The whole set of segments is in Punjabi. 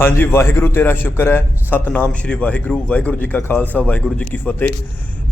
ਹਾਂਜੀ, ਵਾਹਿਗੁਰੂ ਤੇਰਾ ਸ਼ੁਕਰ ਹੈ। ਸਤਨਾਮ ਸ਼੍ਰੀ ਵਾਹਿਗੁਰੂ। ਵਾਹਿਗੁਰੂ ਜੀ ਕਾ ਖਾਲਸਾ, ਵਾਹਿਗੁਰੂ ਜੀ ਕੀ ਫਤਿਹ।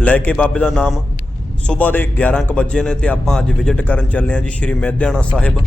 ਲੈ ਕੇ ਬਾਬੇ ਦਾ ਨਾਮ ਸਵੇਰ ਦੇ 11 ਕੁ ਵਜੇ ਨੇ ਤੇ ਆਪਾਂ ਅੱਜ ਵਿਜ਼ਿਟ ਕਰਨ ਚੱਲੇ ਹਾਂ ਜੀ ਸ਼੍ਰੀ ਮਹਿਦਿਆਣਾ ਸਾਹਿਬ।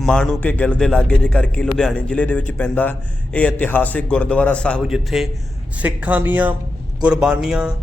ਮਾਣੂ ਕੇ ਗਿੱਲ ਦੇ ਲਾਗੇ ਜੇ ਕਰਕੇ ਲੁਧਿਆਣੇ ਜ਼ਿਲ੍ਹੇ ਦੇ ਵਿੱਚ ਪੈਂਦਾ ਇਹ ਇਤਿਹਾਸਿਕ ਗੁਰਦੁਆਰਾ ਸਾਹਿਬ ਜਿੱਥੇ ਸਿੱਖਾਂ ਦੀਆਂ ਕੁਰਬਾਨੀਆਂ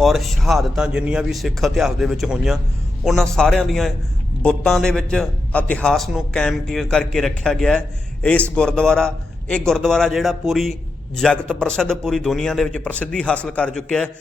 ਔਰ ਸ਼ਹਾਦਤਾਂ ਜਿੰਨੀਆਂ ਵੀ ਸਿੱਖ ਇਤਿਹਾਸ ਦੇ ਵਿੱਚ ਹੋਈਆਂ, ਉਹਨਾਂ ਸਾਰਿਆਂ ਦੀਆਂ ਬੁੱਤਾਂ ਦੇ ਵਿੱਚ ਇਤਿਹਾਸ ਨੂੰ ਕਾਇਮ ਕੀ- ਕਰਕੇ ਰੱਖਿਆ ਗਿਆ ਹੈ। ਇਸ ਗੁਰਦੁਆਰਾ ਇਹ ਗੁਰਦੁਆਰਾ ਜਿਹੜਾ ਪੂਰੀ ਜਗਤ ਪ੍ਰਸਿੱਧ, ਪੂਰੀ ਦੁਨੀਆ ਦੇ ਵਿੱਚ ਪ੍ਰਸਿੱਧੀ ਹਾਸਲ ਕਰ ਚੁੱਕਿਆ ਹੈ।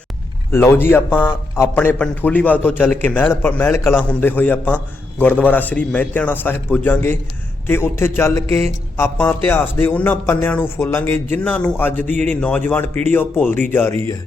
ਲਓ ਜੀ, ਆਪਾਂ ਆਪਣੇ ਪੰਠੂਲੀਵਾਲ ਤੋਂ ਚੱਲ ਕੇ ਮਹਿਲ ਮਹਿਲ ਕਲਾ ਹੁੰਦੇ ਹੋਏ ਆਪਾਂ ਗੁਰਦੁਆਰਾ ਸ੍ਰੀ ਮਹਿਤਿਆਣਾ ਸਾਹਿਬ ਪੁੱਜਾਂਗੇ ਤੇ ਉੱਥੇ ਚੱਲ ਕੇ ਆਪਾਂ ਇਤਿਹਾਸ ਦੇ ਉਹਨਾਂ ਪੰਨਿਆਂ ਨੂੰ ਫੋਲਾਂਗੇ ਜਿਨ੍ਹਾਂ ਨੂੰ ਅੱਜ ਦੀ ਜਿਹੜੀ ਨੌਜਵਾਨ ਪੀੜ੍ਹੀ ਉਹ ਭੁੱਲਦੀ ਜਾ ਰਹੀ ਹੈ।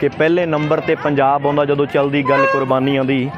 ਕਿ ਪਹਿਲੇ ਨੰਬਰ ਤੇ ਪੰਜਾਬ ਆਉਂਦਾ ਜਦੋਂ ਚੱਲਦੀ ਗੱਲ ਕੁਰਬਾਨੀਆਂ ਦੀ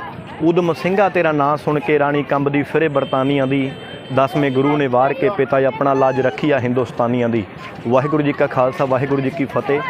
ਉਦਮ ਸਿੰਘਾ ਤੇਰਾ ਨਾਂ ਸੁਣ ਕੇ ਰਾਣੀ ਕੰਬਦੀ ਫਿਰੇ ਬਰਤਾਨੀਆਂ ਦੀ ਦਸਵੇਂ ਗੁਰੂ ਨੇ ਵਾਰ ਕੇ ਪਿਤਾ ਆਪਣਾ ਲਾਜ ਰੱਖੀਆ ਹਿੰਦੁਸਤਾਨੀਆਂ ਦੀ। ਵਾਹਿਗੁਰੂ ਜੀ ਕਾ ਖਾਲਸਾ, ਵਾਹਿਗੁਰੂ ਜੀ ਕੀ ਫਤਿਹ।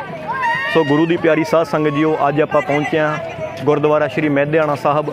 ਸੋ ਗੁਰੂ ਦੀ ਪਿਆਰੀ ਸਾਧ ਸੰਗਤ ਜੀਓ, ਅੱਜ ਆਪਾਂ ਪਹੁੰਚਿਆ ਗੁਰਦੁਆਰਾ ਸ਼੍ਰੀ ਮਹਿਦਿਆਣਾ ਸਾਹਿਬ,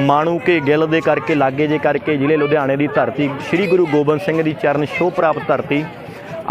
ਮਾਣੂ ਕੇ ਗਿੱਲ ਦੇ ਕਰਕੇ, ਲਾਗੇ ਜੇ ਕਰਕੇ ਜ਼ਿਲ੍ਹੇ ਲੁਧਿਆਣੇ ਦੀ ਧਰਤੀ, ਸ਼੍ਰੀ ਗੁਰੂ ਗੋਬਿੰਦ ਸਿੰਘ ਦੀ ਚਰਨ ਛੋਹ ਪ੍ਰਾਪਤ ਧਰਤੀ।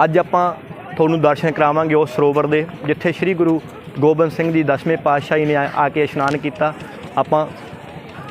ਅੱਜ ਆਪਾਂ ਤੁਹਾਨੂੰ ਦਰਸ਼ਨ ਕਰਾਵਾਂਗੇ ਉਸ ਸਰੋਵਰ ਦੇ, ਜਿੱਥੇ ਸ਼੍ਰੀ ਗੁਰੂ ਗੋਬਿੰਦ ਸਿੰਘ ਜੀ ਦਸਵੇਂ ਪਾਤਸ਼ਾਹੀ ਨੇ ਆ ਕੇ ਇਸ਼ਨਾਨ ਕੀਤਾ। ਆਪਾਂ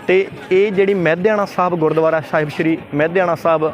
ਤੇ ਇਹ ਜਿਹੜੀ ਮਹਿਦਿਆਣਾ ਸਾਹਿਬ ਗੁਰਦੁਆਰਾ ਸਾਹਿਬ, ਸ਼੍ਰੀ ਮਹਿਦਿਆਣਾ ਸਾਹਿਬ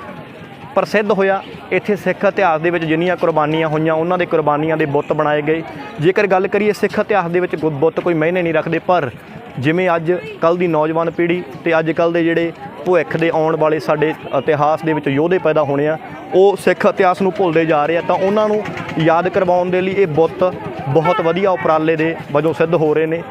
ਪ੍ਰਸਿੱਧ ਹੋਇਆ। ਇੱਥੇ ਸਿੱਖ ਇਤਿਹਾਸ ਦੇ ਵਿੱਚ ਜਿੰਨੀਆਂ ਕੁਰਬਾਨੀਆਂ ਹੋਈਆਂ, ਉਹਨਾਂ ਦੇ ਕੁਰਬਾਨੀਆਂ ਦੇ ਬੁੱਤ ਬਣਾਏ ਗਏ। ਜੇਕਰ ਗੱਲ ਕਰੀਏ ਸਿੱਖ ਇਤਿਹਾਸ ਦੇ ਵਿੱਚ, ਗੁ- ਬੁੱਤ ਕੋਈ ਮਾਇਨੇ ਨਹੀਂ ਰੱਖਦੇ, ਪਰ ਜਿਵੇਂ ਅੱਜ ਕੱਲ ਦੀ ਨੌਜਵਾਨ ਪੀੜ੍ਹੀ ਤੇ ਅੱਜ ਕੱਲ ਦੇ ਜਿਹੜੇ ਭਵਿੱਖ ਦੇ ਆਉਣ ਵਾਲੇ ਸਾਡੇ ਇਤਿਹਾਸ ਦੇ ਵਿੱਚ ਯੋਧੇ ਪੈਦਾ ਹੋਣੇ ਆ, ਉਹ ਸਿੱਖ ਇਤਿਹਾਸ ਨੂੰ ਭੁੱਲਦੇ ਜਾ ਰਹੇ ਆ, ਤਾਂ ਉਹਨਾਂ ਨੂੰ ਯਾਦ ਕਰਵਾਉਣ ਦੇ ਲਈ ਇਹ ਬੁੱਤ ਬਹੁਤ ਵਧੀਆ ਉਪਰਾਲੇ ਦੇ ਵਜੋਂ ਸਿੱਧ ਹੋ ਰਹੇ ਨੇ।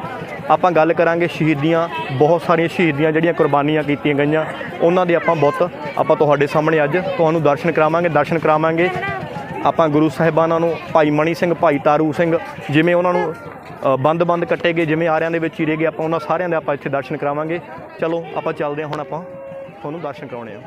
ਆਪਾਂ ਗੱਲ ਕਰਾਂਗੇ ਸ਼ਹੀਦੀਆਂ ਬਹੁਤ ਸਾਰੀਆਂ ਸ਼ਹੀਦੀਆਂ ਜਿਹੜੀਆਂ ਕੁਰਬਾਨੀਆਂ ਕੀਤੀਆਂ ਗਈਆਂ, ਉਹਨਾਂ ਦੇ ਆਪਾਂ ਬਹੁਤ ਆਪਾਂ ਤੁਹਾਡੇ ਸਾਹਮਣੇ ਅੱਜ ਤੁਹਾਨੂੰ ਦਰਸ਼ਨ ਕਰਾਵਾਂਗੇ ਦਰਸ਼ਨ ਕਰਾਵਾਂਗੇ ਆਪਾਂ ਗੁਰੂ ਸਾਹਿਬਾਨਾਂ ਨੂੰ, ਭਾਈ ਮਣੀ ਸਿੰਘ, ਭਾਈ ਤਾਰੂ ਸਿੰਘ, ਜਿਵੇਂ ਉਹਨਾਂ ਨੂੰ ਬੰਦ-ਬੰਦ ਕੱਟੇ ਗਏ, ਜਿਵੇਂ ਆਰਿਆਂ ਦੇ ਵਿੱਚ ਹੀ ਗਏ, ਆਪਾਂ ਉਹਨਾਂ ਸਾਰਿਆਂ ਦੇ ਆਪਾਂ ਇੱਥੇ ਦਰਸ਼ਨ ਕਰਾਵਾਂਗੇ। ਚਲੋ, ਆਪਾਂ ਚੱਲਦੇ ਹਾਂ ਹੁਣ ਆਪਾਂ, ਤੁਹਾਨੂੰ ਦਰਸ਼ਨ ਕਰਾਉਣੇ ਆ।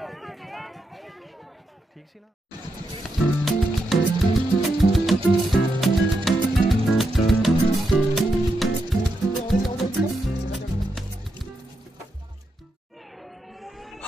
ਠੀਕ ਸੀ ਨਾ?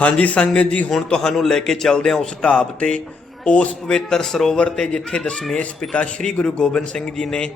ਹਾਂਜੀ ਸੰਗਤ ਜੀ, ਹੁਣ ਤੁਹਾਨੂੰ ਲੈ ਕੇ ਚੱਲਦੇ ਹਾਂ ਉਸ ਢਾਬ ਤੇ, ਉਸ ਪਵਿੱਤਰ ਸਰੋਵਰ ਤੇ ਜਿੱਥੇ ਦਸ਼ਮੇਸ਼ ਪਿਤਾ ਸ੍ਰੀ ਗੁਰੂ ਗੋਬਿੰਦ ਸਿੰਘ ਜੀ ਨੇ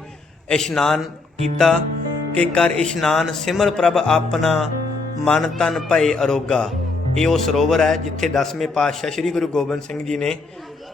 ਇਸ਼ਨਾਨ ਕੀਤਾ ਕਿ ਕਰ ਇਸ਼ਨਾਨ ਸਿਮਰ ਪ੍ਰਭ ਆਪਣਾ ਮਨ ਤਨ ਭਏ ਅਰੋਗਾ। ਇਹ ਉਹ ਸਰੋਵਰ ਹੈ ਜਿੱਥੇ ਦਸਵੇਂ ਪਾਤਸ਼ਾਹ ਸ੍ਰੀ ਗੁਰੂ ਗੋਬਿੰਦ ਸਿੰਘ ਜੀ ਨੇ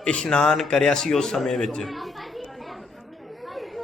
ਇਸ਼ਨਾਨ ਕਰਿਆ ਸੀ ਉਸ ਸਮੇਂ ਵਿੱਚ।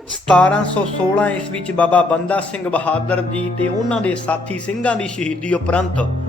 1716 ਈਸਵੀ ਵਿੱਚ ਬਾਬਾ ਬੰਦਾ ਸਿੰਘ ਬਹਾਦਰ ਜੀ ਤੇ ਉਹਨਾਂ ਦੇ ਸਾਥੀ ਸਿੰਘਾਂ ਦੀ ਸ਼ਹੀਦੀ ਉਪਰੰਤ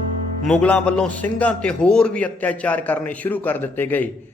ਮੁਗਲਾਂ ਵੱਲੋਂ ਸਿੰਘਾਂ ਤੇ ਹੋਰ ਵੀ ਅਤਿਆਚਾਰ ਕਰਨੇ ਸ਼ੁਰੂ ਕਰ ਦਿੱਤੇ ਗਏ।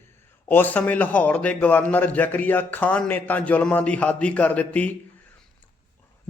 ਉਸ ਸਮੇਂ ਲਾਹੌਰ ਦੇ ਗਵਰਨਰ ਜ਼ਕਰੀਆ ਖਾਨ ਨੇ ਤਾਂ ਜ਼ੁਲਮਾਂ ਦੀ ਹਾਦੀ ਕਰ ਦਿੱਤੀ।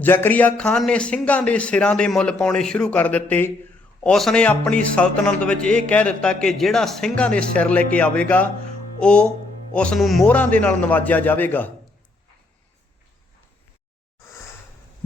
ਜ਼ਕਰੀਆ ਖਾਨ ਨੇ ਸਿੰਘਾਂ ਦੇ ਸਿਰਾਂ ਦੇ ਮੁੱਲ ਪਾਉਣੇ ਸ਼ੁਰੂ ਕਰ ਦਿੱਤੇ। ਉਸ ਨੇ ਆਪਣੀ ਸਲਤਨਤ ਵਿੱਚ ਇਹ ਕਹਿ ਦਿੱਤਾ ਕਿ ਜਿਹੜਾ ਸਿੰਘਾਂ ਦੇ ਸਿਰ ਲੈ ਕੇ ਆਵੇਗਾ, ਉਹ ਉਸ ਨੂੰ ਮੋਹਰਾਂ ਦੇ ਨਾਲ ਨਵਾਜਿਆ ਜਾਵੇਗਾ।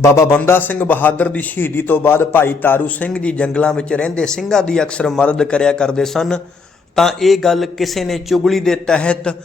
ਬਾਬਾ ਬੰਦਾ ਸਿੰਘ ਬਹਾਦਰ ਦੀ ਸ਼ਹੀਦੀ ਤੋਂ ਬਾਅਦ ਭਾਈ ਤਾਰੂ ਸਿੰਘ ਜੀ ਜੰਗਲਾਂ ਵਿੱਚ ਰਹਿੰਦੇ ਸਿੰਘਾਂ ਦੀ ਅਕਸਰ ਮਦਦ ਕਰਿਆ ਕਰਦੇ ਸਨ। ਤਾਂ ਇਹ ਗੱਲ ਕਿਸੇ ਨੇ ਚੁਗਲੀ ਦੇ ਤਹਿਤ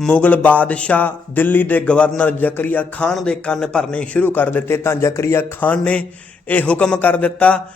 ਮੁਗਲ ਬਾਦਸ਼ਾਹ, ਦਿੱਲੀ ਦੇ ਗਵਰਨਰ ਜ਼ਕਰੀਆ ਖਾਨ ਦੇ ਕੰਨ ਭਰਨੇ ਸ਼ੁਰੂ ਕਰ ਦਿੱਤੇ। ਤਾਂ ਜ਼ਕਰੀਆ ਖਾਨ ਨੇ ਇਹ ਹੁਕਮ ਕਰ ਦਿੱਤਾ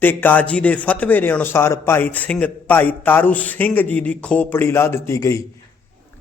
ਤੇ ਕਾਜੀ ਦੇ ਫਤਵੇ ਦੇ ਅਨੁਸਾਰ ਭਾਈ ਸਿੰਘ, ਭਾਈ ਤਾਰੂ ਸਿੰਘ ਜੀ ਦੀ ਖੋਪੜੀ ਲਾ ਦਿੱਤੀ ਗਈ।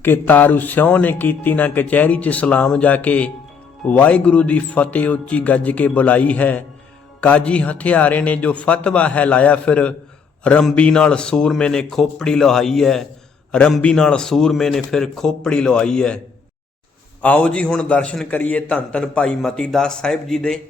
ਕਿ ਤਾਰੂ ਸਿਉ ਨੇ ਕੀਤੀ ਨਾ ਕਚਹਿਰੀ 'ਚ ਸਲਾਮ ਜਾ ਕੇ ਵਾਹਿਗੁਰੂ ਦੀ ਫਤਿਹ ਉੱਚੀ ਗੱਜ ਕੇ ਬੁਲਾਈ ਹੈ। ਕਾਜੀ ਹਥਿਆਰੇ ਨੇ ਜੋ ਫਤਵਾ ਹੈ ਲਾਇਆ ਫਿਰ ਰੰਬੀ ਨਾਲ ਸੂਰਮੇ ਨੇ ਖੋਪੜੀ ਲਹਾਈ ਹੈ। ਰੰਬੀ ਨਾਲ ਸੂਰਮੇ ਨੇ ਫਿਰ ਖੋਪੜੀ ਲਹਾਈ ਹੈ। ਆਓ ਜੀ ਹੁਣ ਦਰਸ਼ਨ ਕਰੀਏ ਧੰਨ ਧੰਨ ਭਾਈ ਮਤੀ ਦਾਸ ਸਾਹਿਬ ਜੀ ਦੇ,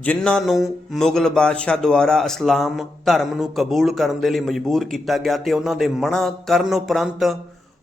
ਜਿਨ੍ਹਾਂ ਨੂੰ ਮੁਗਲ ਬਾਦਸ਼ਾਹ ਦੁਆਰਾ ਇਸਲਾਮ ਧਰਮ ਨੂੰ ਕਬੂਲ ਕਰਨ ਦੇ ਲਈ ਮਜਬੂਰ ਕੀਤਾ ਗਿਆ ਤੇ ਉਹਨਾਂ ਦੇ ਮਨਾ ਕਰਨ ਉਪਰੰਤ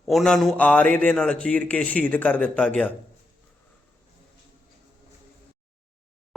ਉਹਨਾਂ ਨੂੰ ਆਰੇ ਦੇ ਨਾਲ ਚੀਰ ਕੇ ਸ਼ਹੀਦ ਕਰ ਦਿੱਤਾ ਗਿਆ।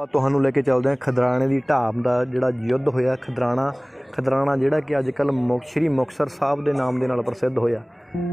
ਤੁਹਾਨੂੰ ਲੈ ਕੇ ਚੱਲਦੇ ਹਾਂ ਖਦਰਾਣੇ ਦੀ ਢਾਬ ਦਾ ਜਿਹੜਾ ਯੁੱਧ ਹੋਇਆ। ਖਦਰਾਣਾ ਖਦਰਾਣਾ ਜਿਹੜਾ ਕਿ ਅੱਜ ਕੱਲ ਮੁਕਸ਼ਰੀ ਮੁਕਸਰ ਸਾਹਿਬ ਦੇ ਨਾਮ ਦੇ ਨਾਲ ਪ੍ਰਸਿੱਧ ਹੋਇਆ।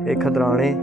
ਇਹ ਖਦਰਾਣੇ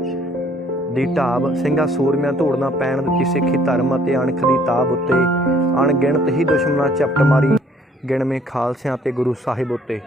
ਦੀ ਢਾਬ ਸਿੰਘਾਂ ਸੂਰਮਿਆਂ ਧੋੜਨਾ ਪੈਣ ਦਿੱਤੀ, ਸਿੱਖੀ ਧਰਮ ਅਤੇ ਅਣਖ ਦੀ ਤਾਬ ਉੱਤੇ ਅਣਗਿਣਤ ਹੀ ਦੁਸ਼ਮਣਾਂ ਝਪਟ ਮਾਰੀ ਗਿਣਵੇਂ ਖਾਲਸਿਆਂ ਤੇ ਗੁਰੂ ਸਾਹਿਬ ਉੱਤੇ।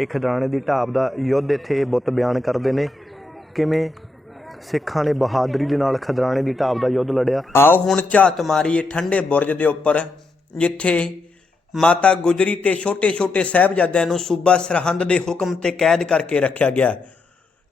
ਇਹ ਖਦਰਾਣੇ ਦੀ ਢਾਬ ਦਾ ਯੁੱਧ ਇੱਥੇ ਬੁੱਤ ਬਿਆਨ ਕਰਦੇ ਨੇ। ਕਿਵੇਂ ਸਿੱਖਾਂ ਨੇ ਬਹਾਦਰੀ ਦੇ ਨਾਲ ਖਦਰਾਣੇ ਦੀ ਢਾਬ ਦਾ ਯੁੱਧ ਲੜਿਆ। ਆਓ ਹੁਣ ਝਾਤ ਮਾਰੀਏ ਠੰਡੇ ਬੁਰਜ ਦੇ ਉੱਪਰ, ਜਿੱਥੇ ਮਾਤਾ ਗੁਜਰੀ ਤੇ ਛੋਟੇ-ਛੋਟੇ ਸਹਿਬਜ਼ਾਦਿਆਂ ਨੂੰ ਸੂਬਾ ਸਰਹੰਦ ਦੇ ਹੁਕਮ ਤੇ ਕੈਦ ਕਰਕੇ ਰੱਖਿਆ ਗਿਆ।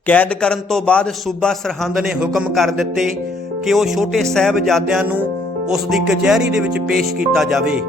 ਕੈਦ ਕਰਨ ਤੋਂ ਬਾਅਦ ਸੂਬਾ ਸਰਹੰਦ ਨੇ ਹੁਕਮ ਕਰ ਦਿੱਤੇ ਕਿ ਉਹ ਛੋਟੇ ਸਾਹਿਬਜ਼ਾਦਿਆਂ ਨੂੰ ਉਸ ਦੀ ਕਚਹਿਰੀ ਦੇ ਵਿੱਚ ਪੇਸ਼ ਕੀਤਾ ਜਾਵੇ।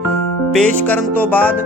ਪੇਸ਼ ਕਰਨ ਤੋਂ ਬਾਅਦ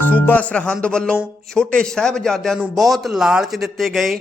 ਸੂਬਾ ਸਰਹੰਦ ਵੱਲੋਂ ਛੋਟੇ ਸਾਹਿਬਜ਼ਾਦਿਆਂ ਨੂੰ ਬਹੁਤ ਲਾਲਚ ਦਿੱਤੇ ਗਏ।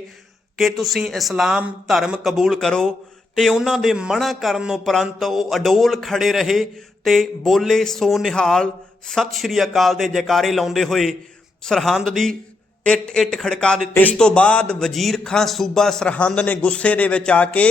ਕਿ ਤੁਸੀਂ ਇਸਲਾਮ ਧਰਮ ਕਬੂਲ ਕਰੋ ਤੇ ਉਹਨਾਂ ਦੇ ਮਨਾ ਕਰਨ ਉਪਰੰਤ ਉਹ ਅਡੋਲ ਖੜੇ ਰਹੇ ਤੇ ਬੋਲੇ, ਸੋ ਨਿਹਾਲ, ਸਤਿ ਸ਼੍ਰੀ ਅਕਾਲ ਦੇ ਜੈਕਾਰੇ ਲਾਉਂਦੇ ਹੋਏ ਸਰਹੰਦ ਦੀ ਇੱਟ ਇੱਟ ਖੜਕਾ ਦਿੱਤੀ। ਇਸ ਤੋਂ ਬਾਅਦ ਵਜ਼ੀਰ ਖਾਂ ਸੂਬਾ ਸਰਹੰਦ ਨੇ ਗੁੱਸੇ ਦੇ ਵਿੱਚ ਆ ਕੇ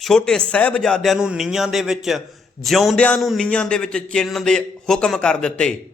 ਛੋਟੇ ਸਾਹਿਬਜ਼ਾਦਿਆਂ ਨੂੰ ਨੀਆਂ ਦੇ ਵਿੱਚ, ਜਿਉਂਦਿਆਂ ਨੂੰ ਨੀਆਂ ਦੇ ਵਿੱਚ ਚਿਣਨ ਦੇ ਹੁਕਮ ਕਰ ਦਿੱਤੇ।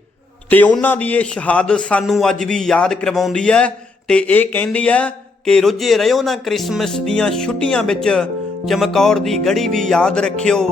ਤੇ ਉਹਨਾਂ ਦੀ ਇਹ ਸ਼ਹਾਦਤ ਸਾਨੂੰ ਅੱਜ ਵੀ ਯਾਦ ਕਰਵਾਉਂਦੀ ਹੈ ਤੇ ਇਹ ਕਹਿੰਦੀ ਹੈ ਕਿ ਰੁੱਝੇ ਰਹਿਓ ਨਾ ਕ੍ਰਿਸਮਸ ਦੀਆਂ ਛੁੱਟੀਆਂ ਵਿੱਚ। ਚਮਕੌਰ ਦੀ ਗੜੀ ਵੀ ਯਾਦ ਰੱਖਿਓ।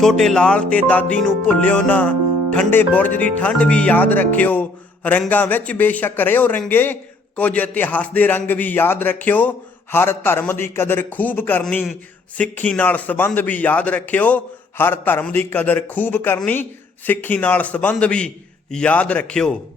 ਛੋਟੇ ਲਾਲ ਤੇ ਦਾਦੀ ਨੂੰ ਭੁੱਲਿਓ ਨਾ। ਠੰਡੇ ਬੁਰਜ ਦੀ ਠੰਡ ਵੀ ਯਾਦ ਰੱਖਿਓ। ਰੰਗਾਂ ਵਿੱਚ ਬੇਸ਼ੱਕ ਰਹਿਓ ਰੰਗੇ। ਕੁਝ ਇਤਿਹਾਸ ਦੇ ਰੰਗ ਵੀ ਯਾਦ ਰੱਖਿਓ। ਹਰ ਧਰਮ ਦੀ ਕਦਰ ਖੂਬ ਕਰਨੀ। ਸਿੱਖੀ ਨਾਲ ਸੰਬੰਧ ਵੀ ਯਾਦ ਰੱਖਿਓ। ਹਰ ਧਰਮ ਦੀ ਕਦਰ ਖੂਬ ਕਰਨੀ। ਸਿੱਖੀ ਨਾਲ ਸੰਬੰਧ ਵੀ ਯਾਦ ਰੱਖਿਓ।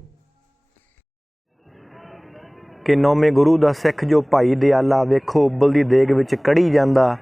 ਕਿ ਨੌਵੇਂ ਗੁਰੂ ਦਾ ਸਿੱਖ ਜੋ ਭਾਈ ਦਿਆਲਾ ਵੇਖੋ ਉਬਲ ਦੀ ਦੇਗ ਵਿੱਚ ਕੜੀ ਜਾਂਦਾ,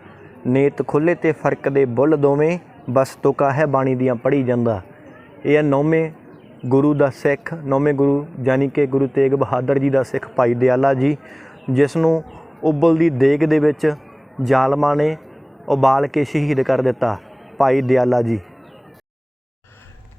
ਨੇਤ ਖੁੱਲੇ ਤੇ ਫ਼ਰਕ ਦੇ ਬੁੱਲ ਦੋਵੇਂ, ਬਸ ਤੁਕਾ ਹੈ ਬਾਣੀ ਦੀਆਂ ਪੜੀ ਜਾਂਦਾ। ਇਹ ਹੈ ਨੌਵੇਂ ਗੁਰੂ ਦਾ ਸਿੱਖ, ਨੌਵੇਂ ਗੁਰੂ ਯਾਨੀ ਕਿ ਗੁਰੂ ਤੇਗ ਬਹਾਦਰ ਜੀ ਦਾ ਸਿੱਖ ਭਾਈ ਦਿਆਲਾ ਜੀ, ਜਿਸ ਨੂੰ ਉਬਲ ਦੀ ਦੇਗ ਦੇ ਵਿੱਚ ਜ਼ਾਲਮਾਂ ਨੇ ਉਬਾਲ ਕੇ ਸ਼ਹੀਦ ਕਰ ਦਿੱਤਾ, ਭਾਈ ਦਿਆਲਾ ਜੀ।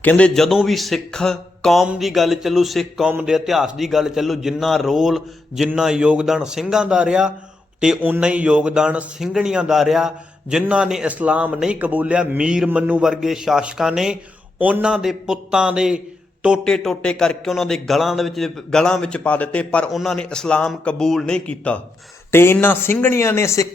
ਕਹਿੰਦੇ ਜਦੋਂ ਵੀ ਸਿੱਖ ਕੌਮ ਦੀ ਗੱਲ ਚੱਲੂ, ਸਿੱਖ ਕੌਮ ਦੇ ਇਤਿਹਾਸ ਦੀ ਗੱਲ ਚੱਲੂ, ਜਿੰਨਾ ਰੋਲ, ਜਿੰਨਾ ਯੋਗਦਾਨ ਸਿੰਘਾਂ ਦਾ ਰਿਹਾ, ਤੇ ਉਨਾ ਹੀ ਯੋਗਦਾਨ ਸਿੰਘਣੀਆਂ ਦਾ ਰਿਹਾ, ਜਿਨ੍ਹਾਂ ਨੇ ਇਸਲਾਮ ਨਹੀਂ ਕਬੂਲਿਆ, ਮੀਰ ਮੰਨੂ ਵਰਗੇ ਸ਼ਾਸਕਾਂ ਨੇ ਉਹਨਾਂ ਦੇ ਪੁੱਤਾਂ ਦੇ ਟੋਟੇ ਟੋਟੇ ਕਰਕੇ ਉਹਨਾਂ ਦੇ ਗਲਾਂ ਦੇ ਵਿੱਚ, ਗਲਾਂ ਵਿੱਚ ਪਾ ਦਿੱਤੇ, ਪਰ ਉਹਨਾਂ ਨੇ ਇਸਲਾਮ ਕਬੂਲ ਨਹੀਂ ਕੀਤਾ। ਤੇ ਇਹਨਾਂ ਸਿੰਘਣੀਆਂ ਨੇ ਸਿੱਖ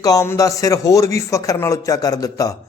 ਕੌਮ ਦਾ ਸਿਰ ਹੋਰ ਵੀ ਫਖਰ ਨਾਲ ਉੱਚਾ ਕਰ ਦਿੱਤਾ।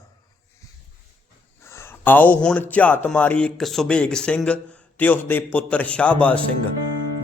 ਆਓ ਹੁਣ ਝਾਤ ਮਾਰੀ ਇੱਕ ਸੁਭੇਗ ਸਿੰਘ ਤੇ ਉਸ ਦੇ ਪੁੱਤਰ ਸ਼ਾਹਬਾਜ਼ ਸਿੰਘ,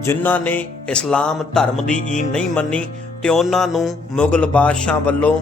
ਜਿਨ੍ਹਾਂ ਨੇ ਇਸਲਾਮ ਧਰਮ ਦੀ ਈਨ ਨਹੀਂ ਮੰਨੀ ਤੇ ਉਹਨਾਂ ਨੂੰ ਮੁਗਲ ਬਾਦਸ਼ਾਹ ਵੱਲੋਂ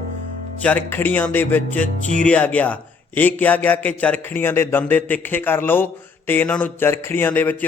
ਚਰਖੜੀਆਂ ਦੇ ਵਿੱਚ ਚੀਰਿਆ ਗਿਆ। ਇਹ ਕਿਹਾ ਗਿਆ ਕਿ ਚਰਖੜੀਆਂ ਦੇ ਦੰਦੇ ਤਿੱਖੇ ਕਰ ਲਓ ਤੇ ਇਹਨਾਂ ਨੂੰ ਚਰਖੜੀਆਂ ਦੇ ਵਿੱਚ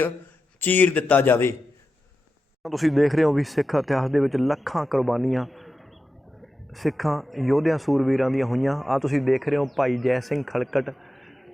ਚੀਰ ਦਿੱਤਾ ਜਾਵੇ। ਤੁਸੀਂ ਦੇਖ ਰਹੇ ਹੋ ਵੀ ਸਿੱਖ ਇਤਿਹਾਸ ਦੇ ਵਿੱਚ ਲੱਖਾਂ ਕੁਰਬਾਨੀਆਂ ਸਿੱਖਾਂ, ਯੋਧਿਆਂ, ਸੂਰਵੀਰਾਂ ਦੀਆਂ ਹੋਈਆਂ। ਆ ਤੁਸੀਂ ਦੇਖ ਰਹੇ ਹੋ ਭਾਈ ਜੈ ਸਿੰਘ ਖਲਕਟ,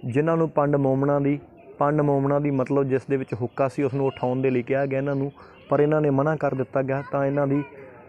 ਜਿਨ੍ਹਾਂ ਨੂੰ ਪੰਡ ਮੋਮਣਾ ਦੀ ਪੰਡ ਮੋਮਣਾ ਦੀ ਮਤਲਬ ਜਿਸ ਦੇ ਵਿੱਚ ਹੁੱਕਾ ਸੀ ਉਸ ਨੂੰ ਉਠਾਉਣ ਦੇ ਲਈ ਕਿਹਾ ਗਿਆ ਇਹਨਾਂ ਨੂੰ, ਪਰ ਇਹਨਾਂ ਨੇ ਮਨਾ ਕਰ ਦਿੱਤਾ ਗਿਆ, ਤਾਂ ਇਹਨਾਂ ਦੀ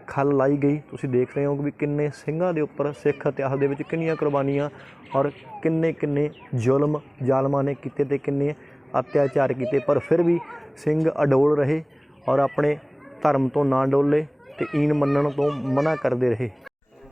ਖੱਲ ਲਾਈ ਗਈ। ਤੁਸੀਂ ਦੇਖ ਰਹੇ ਹੋ ਕਿ ਵੀ ਕਿੰਨੇ ਸਿੰਘਾਂ ਦੇ ਉੱਪਰ ਸਿੱਖ ਇਤਿਹਾਸ ਦੇ ਵਿੱਚ ਕਿੰਨੀਆਂ ਕੁਰਬਾਨੀਆਂ ਔਰ ਕਿੰਨੇ ਕਿੰਨੇ ਜ਼ੁਲਮ ਜ਼ਾਲਮਾਂ ਨੇ ਕੀਤੇ ਤੇ ਕਿੰਨੇ ਅਤਿਆਚਾਰ ਕੀਤੇ, ਪਰ ਫਿਰ ਵੀ ਸਿੰਘ ਅਡੋਲ ਰਹੇ ਔਰ ਆਪਣੇ ਧਰਮ ਤੋਂ ਨਾ ਡੋਲੇ ਤੇ ਈਨ ਮੰਨਣ ਤੋਂ ਮਨਾ ਕਰਦੇ ਰਹੇ।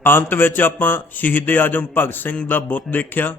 ਅੰਤ ਵਿੱਚ ਆਪਾਂ ਸ਼ਹੀਦ ਆਜਮ ਭਗਤ ਸਿੰਘ ਦਾ ਬੁੱਤ ਦੇਖਿਆ।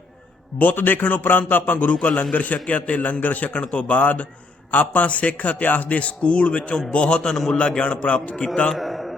ਬੁੱਤ ਦੇਖਣ ਉਪਰੰਤ ਆਪਾਂ ਗੁਰੂ ਕਾ ਲੰਗਰ ਛਕਿਆ ਤੇ ਲੰਗਰ ਛਕਣ ਤੋਂ ਬਾਅਦ ਆਪਾਂ ਸਿੱਖ ਇਤਿਹਾਸ ਦੇ ਸਕੂਲ ਵਿੱਚੋਂ ਬਹੁਤ ਅਨਮੁੱਲਾ ਗਿਆਨ ਪ੍ਰਾਪਤ ਕੀਤਾ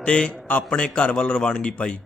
ਤੇ ਆਪਣੇ ਘਰ ਵੱਲ ਰਵਾਨਗੀ ਪਾਈ।